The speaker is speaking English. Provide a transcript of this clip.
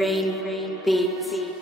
rain, rain beats.